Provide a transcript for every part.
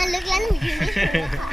มันลึกแล้วหนูยืนไม่ถึงอะค่ะ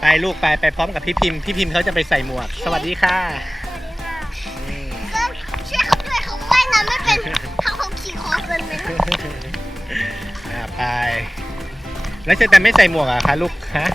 ไปลูกไปไปพร้อมกับพี่พิมพ์พี่พิมพ์เขาจะไปใส่หมวก สวัสดีค่ะสวัสดีค่ะอืมก็ช่วยเขาด้วยเขาว่ายน้ำไม่เป็นเขาเขาขี่คอเป็นไหมอ่าไป แล้วเชอแต่ไม่ใส่หมวกเหรอะคะลูกฮะ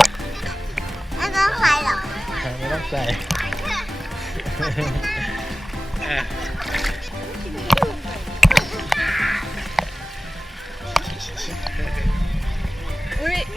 ไม่ต้องใครหรอกไม่ต้องใส่ อะ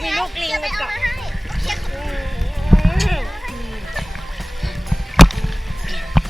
มีลูกลิงมาเกาะ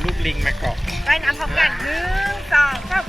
ลูกลิงมาเกาะว่ายน้ำพร้อมกันหนึ่งสองสาม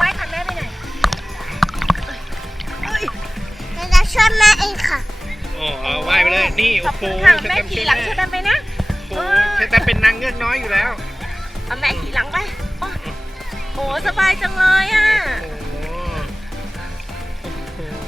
ว่ายทำแม่ไปไหนเราจะช่วยแม่เองค่ะโอ้เอาว่ายไปเลย นี่ขโอ้อบโหคุณค่ะเชอแม่แตมขี่หลังเชื่อแตมไปนะ โอ้โหเชอแตมเป็นนางเงือกน้อยอยู่แล้วเอาแม่ขี่หลังไป โอ้โอ้สบายจังเลยอะ โอ้โห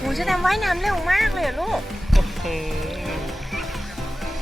โอ้เชื่อแตมว่ายน้ำเร็วมากเลยอะลูกโอ้โห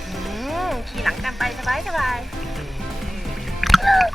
อืมขี่หลังแตมไปสบายสบาย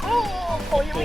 โอ้โหโอ้โห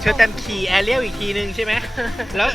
เชอแตมขี่แอเรียลอีกทีนึงใช่ไหมแล้ว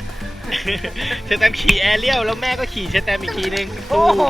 เชอแตมขี่แอเรียลแล้วแม่ก็ขี่เชอแตมอีกทีนึงโอ้โห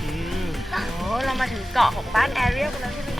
อืมโอ้เรามาถึงเกาะของบ้านแอเรียลกันแล้วใช่ไหม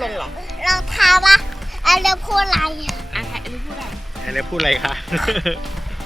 ให้ละแม่เอาลงเหรอเราทาว่าอะไรพูดอะไรอะใครอันนี้พูดอะไรไอ้เล็บพูดอะไรคะ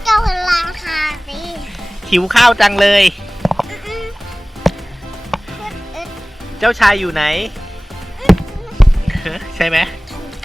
เจ้าพลังค่ะสิหิวข้าวจังเลย อืมเอ๊ะเจ้าชายอยู่ไหน ใช่ไหม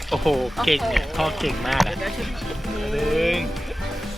โอ้โหเก่งอะพ่อเก่งมากอะหนึ่ง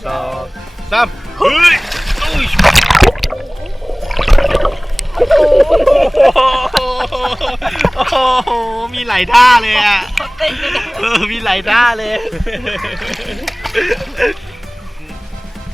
สองสามเฮ้ยอุ้ย โอ้โห มีหลายท่าเลยอะ เออ มีหลายท่าเลย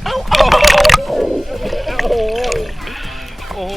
โอ้โหโอ้โห โอ้โห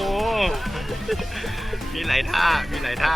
มีหลายท่า มีหลายท่า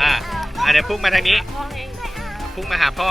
อะอะเดี๋ยวพุ่งมาทางนี้พ่อเองพุ่งมาหาพ่อ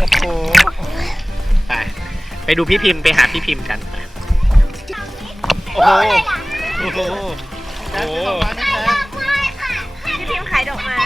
โอ้โห ไป ไปดูพี่พิมพ์ไปหาพี่พิมพ์กันไปโอ้โห โอ้โหโอ้โหพี่พิมพ์ขายดอกไม้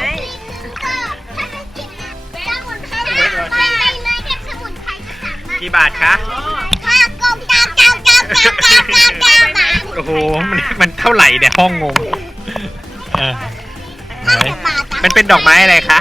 กี่บาทคะ โอ้โห มันมันเท่าไหร่เนี่ยห้องงงเออไหนมันเป็นดอกไม้อะไรคะ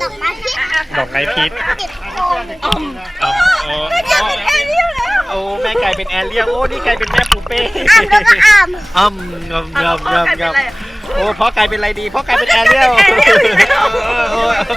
ดอกไม้พิษดอกไม้พิษติดโคนอมอ๋ออ๋อแม่จะเป็นแอเรียลแล้วโอ้แม่กลายเป็นแอเรียลโอ้นี่กลายเป็นแม่ปูเป้อ่ำแล้วก็อ่ำอ้ำงำงำงำงำโอ้พ่อกลายเป็นอะไรดีพ่อกลายเป็นแอเรียลแอเรียลอีกแล้วเออเออเ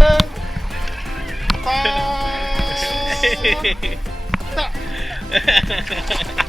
ออ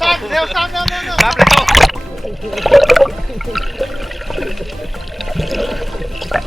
รับเร็วรับเร็วรับเร็วอย่าดิ เอา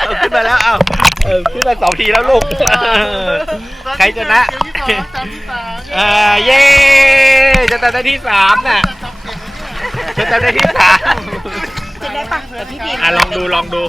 เอาขึ้นมาแล้วเอาเออขึ้นมาสองทีแล้วลูกใครชนะอ่าเย้จะตัดได้ที่สามน่ะจะตัดได้ที่สามจะได้ปะเดี๋ยวพี่พิมพ์อะลองดูลองดู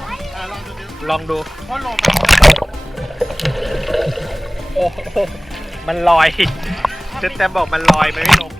ลองดูโอ้โหมันลอยเจะแตมบอกมันลอยมันไม่ลง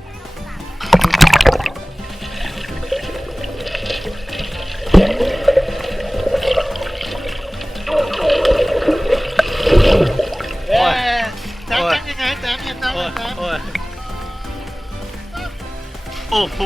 โอ้โห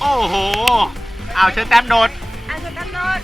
โอ้โห เอาเชิญแต้มโดดอะจะตั้งโนด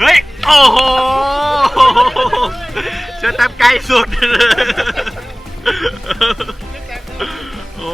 เฮ้ย โอ้โห เชิญแต้มไกลสุด โอ้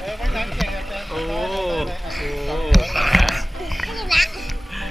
เออไม่น้ำแข็งอะแจ๊บโอ้โห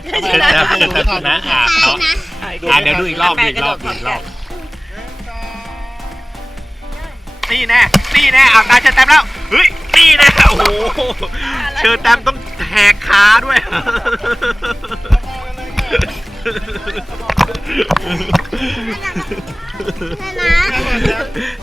เชิญแต้มเชิญแต้มชนะอะเอาอะเดี๋ยวดูอีกรอบดูอีกรอบดูอีกรอบนี่แน่นี่แน่เอาตาเชิญแต้มแล้ว เฮ้ย นี่แน่โอ้โหเชิญแต้มต้องแหกขาด้วย ชนะ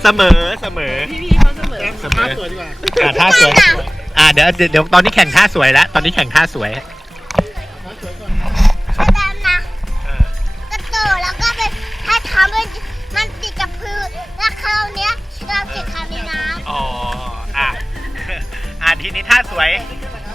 เสมอเสมอพี่พี่เขาเสมอเสมท่าอสวยดีกว่าอะท่าสวยอะเดี๋ยวเดี๋ยวเดี๋ยวตอนนี้แข่งท่าสวยแล้ว ตอนนี้แข่งท่าสวยท่าสวยก่อนแสดงนะกระโดดแล้วก็ไปถ้าทำไปมันติดกับพื้นแล้วคราวเนี้ยเราเก็บคราวในน้อ๋ออะอะ ทีนี้ท่าสวย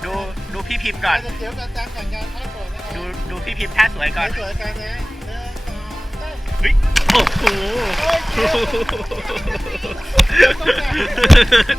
ดูดูพี่พิมพ์ก่อนจะเจียวกันแตมแข่งกันท่าสวยนะครับดูดูพี่พิมพ์ท่าสวยก่อนสวยกันนะหนึ่งสองสามเฮ้ยโอ้โห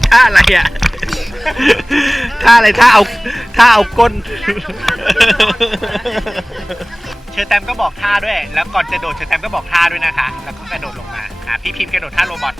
ท่าอะไรอะท่าอะไรท่าเอาท่าเอาก้น เชอร์แตมก็บอกท่าด้วย แล้วก่อนจะโดดเชอร์แตมก็บอกท่าด้วยนะคะ แล้วก็กระโดดลงมาอะพี่พิมพ์กระโดดท่าโรบอท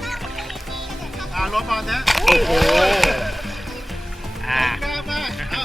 อ่ารถบอลนะโอ้โห อ่า้ามาเอา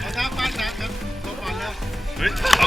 เอาเท้าฟาดน้ำครับรถบอลเร็วเฮ้ยโอ้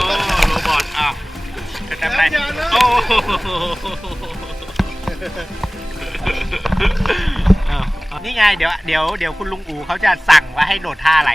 โรบอทอะเชอร์แตมอะไรโอ้โหอ้าวนี่ไงเดี๋ยวเดี๋ยวเดี๋ยวคุณลุงอูเขาจะสั่งว่าให้โดดท่าอะไร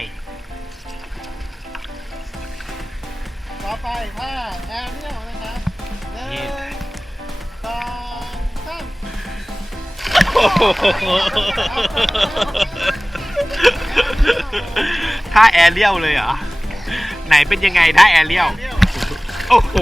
ต่อไปท่าแอร์เนียลนะครับหนึ่งสองสาม ท่าแอเรียลเลยเหรอ ไหนเป็นยังไงท่าแอเรียลเนียลโอ้โห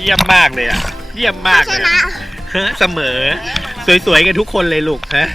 เยี่ยมมากเลยอะ เยี่ยมำมากชเลยนะฮะเสมอ สวยๆกันทุกคนเลยลูกฮะ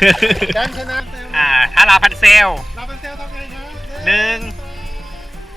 แดนชนะเซลอ่าถ้าลาพันเซลเราเป็นเซลทำไงครับหนึ่ง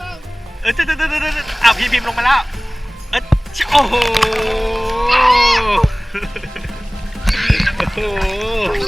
สองเออตึ๊ดตึ๊ดตึ๊ดตึ๊ดตึ๊ดอ้าวพี่พิมพ์ลงมาแล้ว เออโอ้โห โอ้โห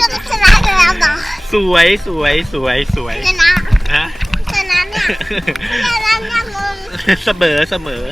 เราจะชนะกันแล้วเหรอสวยสวยสวยสวย ชนะฮะช นะเนี่ยชนะเนี่ยงงเสมอเสมอ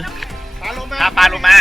ปลาลงมาถ้าปลาลงมา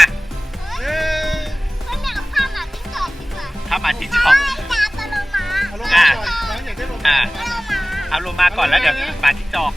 หนึ่งไม่อยากข้ามหมาจิ้งจอกดีกว่าถ้ามาที่จใช่อก ตาตะลงมาเอาลงมาก่อนน้องอยากได้ลงมาตะลงมาเอาลงมาก่อนแล้วเดี๋ยวมาที่จอก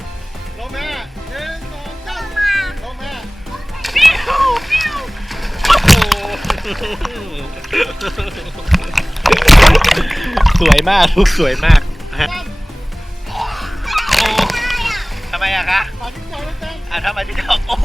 ลงมาหนึ่งสองตะสามลงมาลงมาโอ้โหสวยมากลูกสวยมากฮะ อกแล้วตั้มอะทำไมที่จอกโอ้โห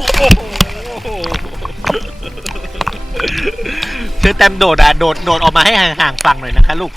เชอแตมโดดอะโดดโดดออกมาให้ห่างๆฝั่งหน่อยนะคะลูก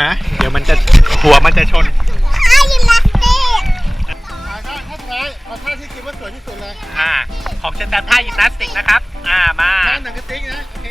ฮะเดี๋ยวมันจะหัวมันจะชนท่ายิมนาสติกอ่าท่าท่าสุดท้ายเอาท่าที่คิดว่าสวยที่สุดเลยอ่าของเชอแตมท่ายิมนาสติกนะครับ อ่ามาท่าหนังกระติกนะโอเค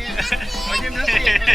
ขอยืมน้ำเสียงโอเค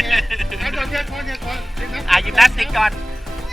ให้ก่อนเทียบก่อนเทียบก่อนยืมน้ำอ่ายิมนาสติกก่อน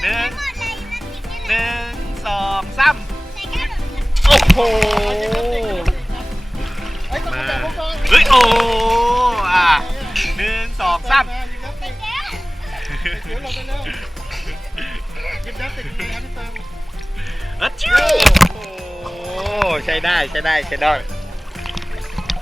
หนึ่งหมดเลยยิมนาสติกนี่หนึ่งสองสามใส่แก้วหนูโอ้โห โอ้อ่าหนึ่งสองสามยืมน้ำติกแก้วเดี๋ยวเราไปเร็วยืมน้ำติกยังไงครับพี่เติมเออจิ้วโอ้ใช้ได้ใช้ได้ใช้ได้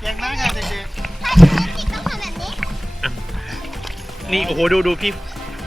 เก่งมากค่ะเด็กถ้ายิมนาสติกต้องทำแบบนี้นี่โอ้โหดูดูพี่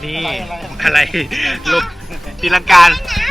นี่ๆอะไรลบตีลังกา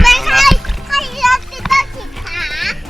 ไม่ใช่ให้เราติดต้องฉีดขา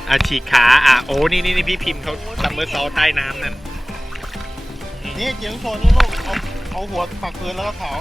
อะฉีกขาอะโอ้นี่นี่นี่พี่พิมพ์เขาซัมเมอร์ซอลใต้น้ำนั่น นี่เจียงโซนนี่ลูกเอาเอาหัวปักพื้นแล้วก็เท้า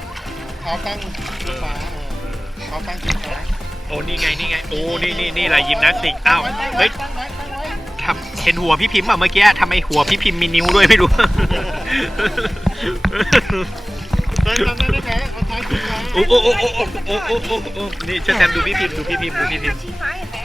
เท้าตั้งขึ้นมาเออเท้าตั้งขึ้นมาโอ้นี่ไงนี่ไงโอ้นี่นี่นี่อะไรยิมนาสติกอ้าวเฮ้ยตั้งไว้ตั้งไว้ทำเห็นหัวพี่พิมพ์อะเมื่อกี้ทำไมหัวพี่พิมพ์มีนิ้วด้วยไม่รู้ เดินทำได้ไหมคะเอาเท้าขึ้นมาโอ้โอ้โอ้โอ้โอ้โอ้โอ้โอ้โอ้นี่เชอแตมดูพี่พิมพ์ดูพี่พิมพ์ดูพี่พิมพ์ชี้ฟ้าเห็นไหม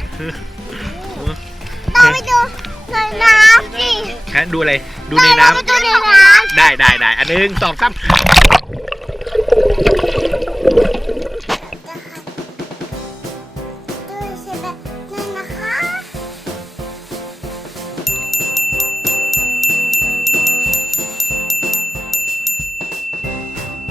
ต้องไปดู ในน้ำสิฮะดูอะไร ดูในน้ำต้องไปดูในน้ำได้ได้ได้อันหนึ่งสองสาม